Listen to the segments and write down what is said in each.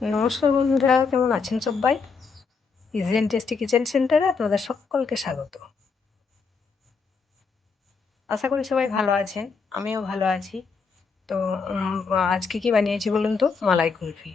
নমস্কার বন্ধুরা, কেমন আছেন সবাই? ইজি অ্যান্ড টেস্টি কিচেন সেন্টারে আপনাদের সকলকে স্বাগত। আশা করি সবাই ভালো আছেন, আমিও ভালো আছি। তো আজকে কি বানিয়েছি বলুন তো? মালাই কুলফি।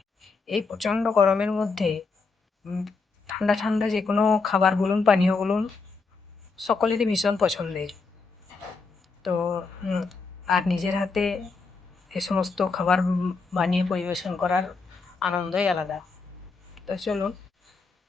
এই প্রচণ্ড গরমের মধ্যে ঠান্ডা ঠান্ডা যে কোনো খাবার বলুন, পানীয় বলুন, সকলেরই ভীষণ পছন্দের। তো আর নিজের হাতে এ সমস্ত খাবার বানিয়ে পরিবেশন করার আনন্দই আলাদা। তো চলুন,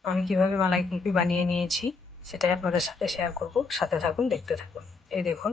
আমি কীভাবে মালাই কুলফি বানিয়ে নিয়েছি সেটাই আপনাদের সাথে শেয়ার করব। সাথে থাকুন, দেখতে থাকুন। এই দেখুন,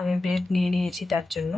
আমি ব্রেড নিয়ে নিয়েছি তার জন্য।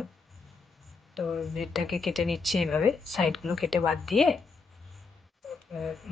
তো ব্রেডটাকে কেটে নিচ্ছি এইভাবে সাইডগুলো কেটে বাদ দিয়ে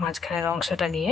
মাঝখানের অংশটা নিয়ে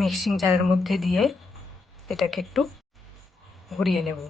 মিক্সিং জারের মধ্যে দিয়ে এটাকে একটু ঘুরিয়ে নেব।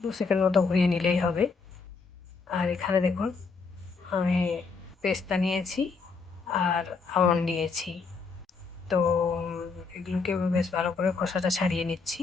দু সেকেন্ড মতো ঘুরিয়ে নিলেই হবে। আর এখানে দেখুন, আমি পেস্তা নিয়েছি আর আমন্ড নিয়েছি। তো এগুলোকে বেশ ভালো করে খোসাটা ছাড়িয়ে নিচ্ছি।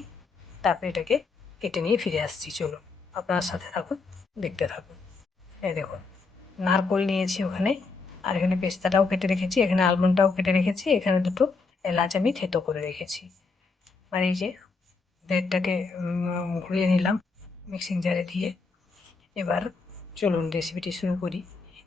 তারপরে এটাকে কেটে নিয়ে ফিরে আসছি, চলুন। আপনার সাথে থাকুন, দেখতে থাকুন। এই দেখুন, নারকোল নিয়েছি ওখানে। আর এখানে পেস্তাটাও কেটে রেখেছি, এখানে আলমন্ডটাও কেটে রেখেছি, এখানে দুটো এলাচ আমি থেতো করে রেখেছি। আর এই যে ব্রেডটাকে ঘুরিয়ে নিলাম মিক্সিং জারে দিয়ে। এবার চলুন রেসিপিটি শুরু করি।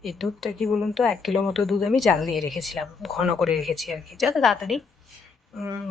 এই দুধটা কি বলুন তো, এক কিলো মতো দুধ আমি জাল দিয়ে রেখেছিলাম, ঘন করে রেখেছি আর কি, যাতে তাড়াতাড়ি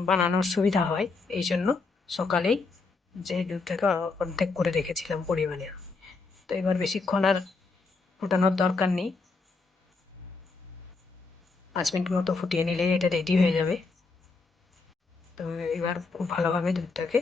বানানোর সুবিধা হয়। এই জন্য সকালেই যে দুধটাকে অর্ধেক করে রেখেছিলাম পরিমাণে। তো এবার বেশিক্ষণ আর ফোটানোর দরকার নেই। পাঁচ মিনিট মতো ফুটিয়ে নিলেই এটা রেডি হয়ে যাবে। তো এবার খুব ভালোভাবে দুধটাকে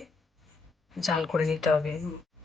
জাল করে নিতে হবে।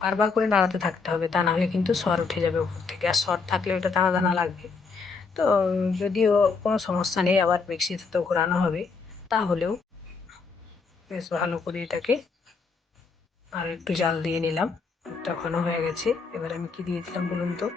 বারবার করে নাড়াতে থাকতে হবে, তা নাহলে কিন্তু সর উঠে যাবে উপর থেকে। আর সর থাকলে ওটা দানা দানা লাগবে। তো যদিও কোনো সমস্যা নেই, আবার মিক্সিতে তো ঘোরানো হবে, তাহলেও বেশ ভালো করে এটাকে আর একটু জাল দিয়ে নিলাম। ঘন হয়ে গেছে। এবার আমি কি দিয়ে দিলাম বলুন তো?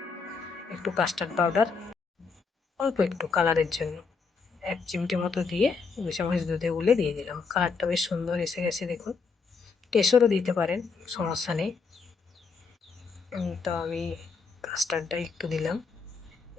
একটু কাস্টার্ড পাউডার অল্প একটু কালারের জন্য। এক চিমটে মতো দিয়ে দু চামচ দুধে গুলে দিয়ে দিলাম। কালারটা বেশ সুন্দর এসে গেছে দেখুন। কেশরও দিতে পারেন, সমস্যা নেই। তো আমি কাস্টার্ডটা একটু দিলাম।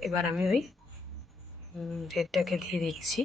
এবার আমি ওই ব্রেডটাকে দিয়ে দিচ্ছি।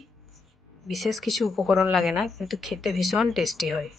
বিশেষ কিছু উপকরণ লাগে না, কিন্তু খেতে ভীষণ টেস্টি হয়।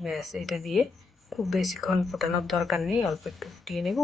ব্যাস, এটা দিয়ে খুব বেশিক্ষণ ফোটানোর দরকার নেই, অল্প একটু ফুটিয়ে নেব।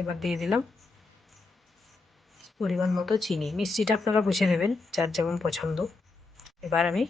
এবার দিয়ে দিলাম পরিমাণ মতো চিনি। মিষ্টিটা আপনারা বুঝে নেবেন, যার যেমন পছন্দ। এবার আমি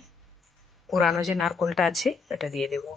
কোরানো যে নারকোলটা আছে এটা দিয়ে দেবো।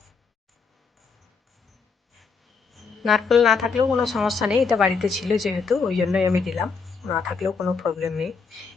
নারকেল না থাকলেও কোনো সমস্যা নেই, এটা বাড়িতে ছিল যেহেতু, ওই জন্যই আমি দিলাম। না থাকলেও কোনো প্রবলেম নেই।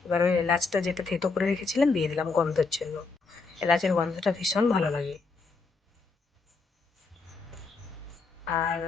এবার ওই এলাচটা যেটা থেতো করে রেখেছিলাম, দিয়ে দিলাম গন্ধের জন্য। এলাচের গন্ধটা ভীষণ ভালো লাগে। আর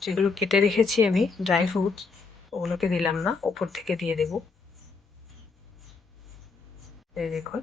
যেগুলো কেটে রেখেছি আমি ড্রাই ফ্রুট ওগুলোকে দিলাম না, ওপর থেকে দিয়ে দেবো। এই দেখুন।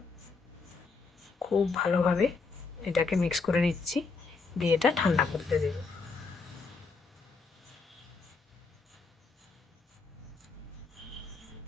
খুব ভালোভাবে এটাকে মিক্স করে নিচ্ছি, দিয়ে এটা ঠান্ডা করতে দেবো।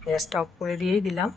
গ্যাসটা অফ করে দিয়েই দিলাম।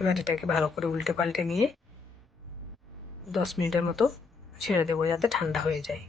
এবার এটাকে ভালো করে উল্টে পাল্টে নিয়ে দশ মিনিটের মতো ছেড়ে দেবো যাতে ঠান্ডা হয়ে যায়।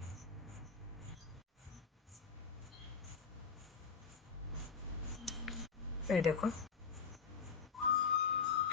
এই দেখুন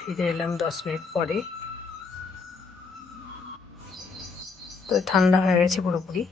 ফিরে এলাম দশ মিনিট পরে। তো ঠান্ডা হয়ে গেছে পুরোপুরি।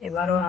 এবারও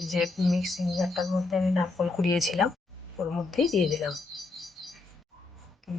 যে- মিক্সিং জারটার মধ্যে আমি নারকল কুড়িয়েছিলাম, ওর মধ্যেই দিয়ে দিলাম।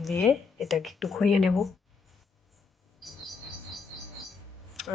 দিয়ে এটাকে একটু ঘুরিয়ে নেব।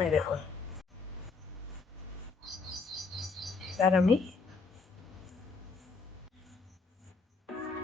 দেখুন। এবার আমি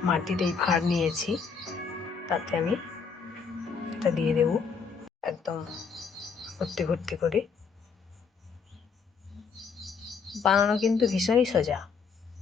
মাটির এই ভাঁড় নিয়েছি, তাতে আমি এটা দিয়ে দেবো। একদম ভর্তি ভর্তি করে। বানানো কিন্তু ভীষণই সোজা।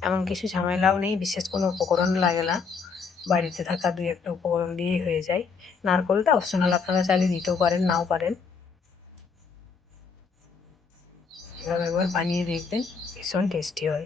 এমন কিছু ঝামেলাও নেই, বিশেষ কোনো উপকরণ লাগে না। বাড়িতে থাকা দুই একটা উপকরণ দিয়েই হয়ে যায়। নারকলটা অপশনাল আপনারা চাইলে দিতেও পারেন, নাও পারেন। এভাবে একবার বানিয়ে দেখবেন, ভীষণ টেস্টি হয়।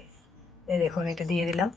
এই দেখুন, এটা দিয়ে দিলাম।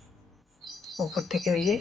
উপর থেকে ওই যে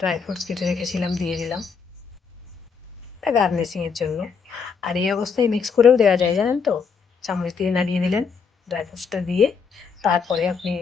ড্রাই ফ্রুটস কেটে রেখেছিলাম, দিয়ে দিলাম। গার্নিশিংয়ের জন্য। আর এই অবস্থায় মিক্স করেও দেওয়া যায়, জানেন তো? চামচ দিয়ে নাড়িয়ে দিলেন ড্রাই ফ্রুটসটা দিয়ে। তারপরে আপনি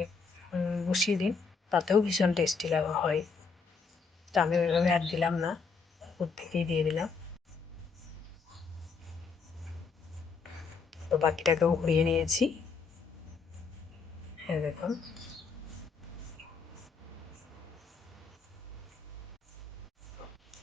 বসিয়ে দিন, তাতেও ভীষণ টেস্টি লাগা হয়। তা আমি ওইভাবে আর দিলাম না। উপর থেকেই দিয়ে দিলাম। তো বাকিটাকেও ঘুরিয়ে নিয়েছি। হ্যাঁ দেখুন।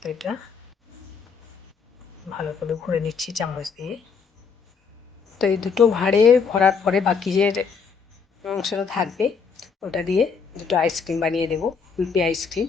তো এটা। ভালো করে ভরে নিচ্ছি চামচ দিয়ে। তো এই দুটো ভাঁড়ে ভরার পরে বাকি যে অংশটা থাকবে, ওটা দিয়ে দুটো আইসক্রিম বানিয়ে দেবো। কুলপি আইসক্রিম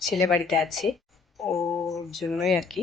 ছেলে বাড়িতে আছে। ওর জন্যই আর কি।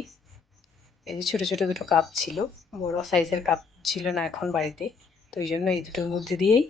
এই যে ছোটো ছোটো দুটো কাপ ছিল। বড় সাইজের কাপ ছিল না এখন বাড়িতে। তো ওই জন্য এই দুটোর মধ্যে দিয়েই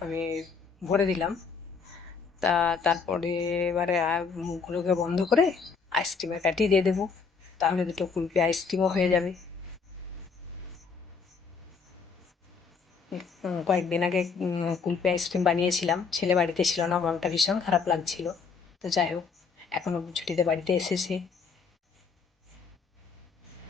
আমি ভরে দিলাম। তা তারপরে এবারে মুখগুলোকে বন্ধ করে আইসক্রিমের কাঠি দিয়ে দেবো। তাহলে দুটো কুলপি আইসক্রিমও হয়ে যাবে। কয়েকদিন আগে কুলপি আইসক্রিম বানিয়েছিলাম। ছেলে বাড়িতে ছিল না মনটা ভীষণ খারাপ লাগছিল। তো যাই হোক এখনও ছুটিতে বাড়িতে এসেছে।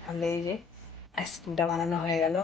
তাহলে এই যে আইসক্রিমটা বানানো হয়ে গেল।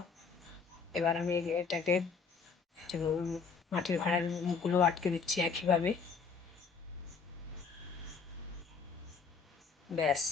এবার আমি এটাকে মাটির ভাঁড়ার মুখগুলো আটকে দিচ্ছি একইভাবে। ব্যাস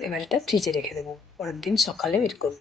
এবার এটা ফ্রিজে রেখে দেবো। পরের দিন সকালে বের করব।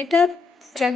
এটা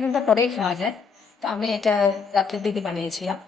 ঘণ্টা পরেই খাওয়া যায়। তো আমি এটা রাতের দিকে বানিয়েছিলাম।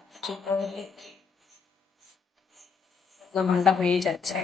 ঘণ্টা হয়েই যাচ্ছে।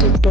দুটো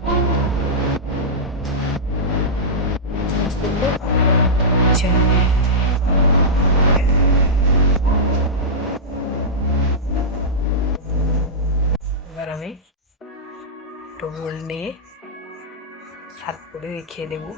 রেখে দেবো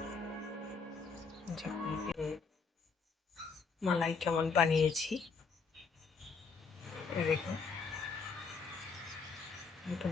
যে কুলপি মালাই কেমন বানিয়েছি দেখুন।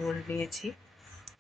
বোল দিয়েছি,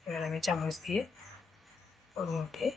এবার আমি চামচ দিয়ে ওর মধ্যে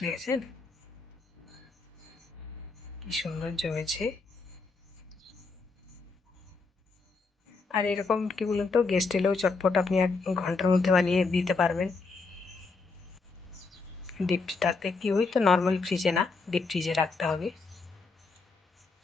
দেখেছেন? কি সুন্দর জমেছে। আর এরকম কি বলুন তো গেস্ট এলেও চটপট আপনি এক ঘণ্টার মধ্যে বানিয়ে দিতে পারবেন। ডিপ তাতে কি ওই তো নর্মাল ফ্রিজে না ডিপ ফ্রিজে রাখতে হবে।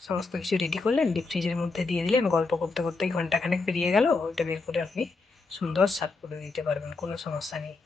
সমস্ত কিছু রেডি করলেন ডিপ ফ্রিজের মধ্যে দিয়ে দিলেন, গল্প করতে করতেই ঘন্টাখানেক পেরিয়ে গেল, ওইটা বের করে আপনি সুন্দর সার্ভ করে দিতে পারবেন, কোনো সমস্যা নেই।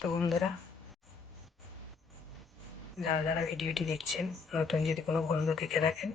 তো বন্ধুরা যারা যারা ভিডিওটি দেখছেন, নতুন যদি কোনো বন্ধু দেখে থাকেন,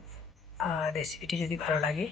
আর রেসিপিটি যদি ভালো লাগে,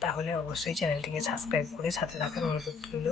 তাহলে অবশ্যই চ্যানেলটিকে সাবস্ক্রাইব করে সাথে থাকার অনুরোধ রইল।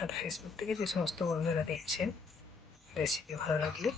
আর ফেসবুক থেকে যে সমস্ত বন্ধুরা দেখছেন রেসিপি ভালো লাগলে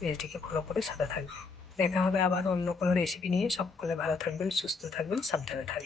পেজটিকে ফলো করে সাথে থাকবেন। দেখা হবে আবার অন্য কোনো রেসিপি নিয়ে। সকলে ভালো থাকবেন, সুস্থ থাকবেন, সাবধানে থাকবেন।